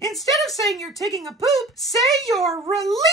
instead of saying you're taking a poop, say you're relieved